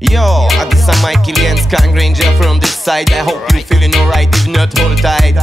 Yo, this is Mikey and Skank Ranger from this side. I hope you're feeling alright, if not, hold tight.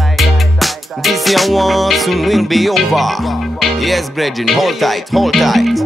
This year one soon will be over. Yes, brethren, hold tight, hold tight.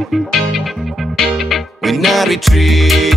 We not retreat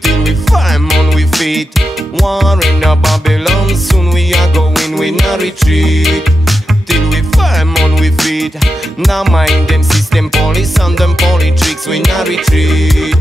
till we find on we feet. War in Babylon, soon we are going, we not retreat till we find on we feet. Now mind them system police and them politics, we not retreat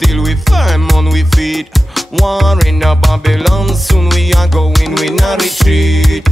till we firm on feet. War in a Babylon, soon we are going, we not retreat.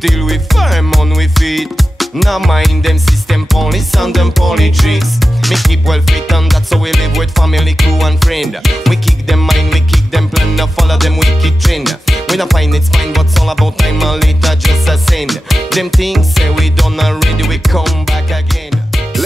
Till we firm on we feet. Now mind them system police and them politics. Me keep well fit and that's how we live with family, crew and friend. We kick them mind, we kick them plan, now follow them wicked trend. We not find it's fine, but all about time and later just a send. Them things say we done already, we come back again.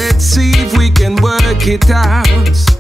Let's see if we can work it out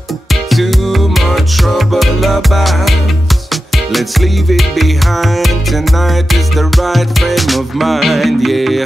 Let's leave it behind. Tonight is the right frame of mind, yeah.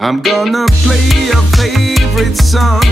I'm gonna play your favorite song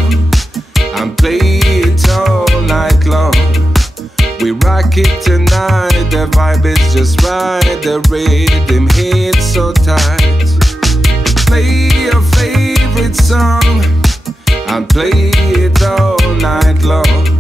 and play it all night long. We rock it tonight, the vibe is just right, the rhythm hits so tight. Play your favorite song and play it all night long.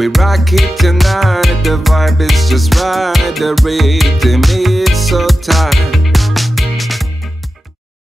We rock it tonight, the vibe is just right, the rhythm is.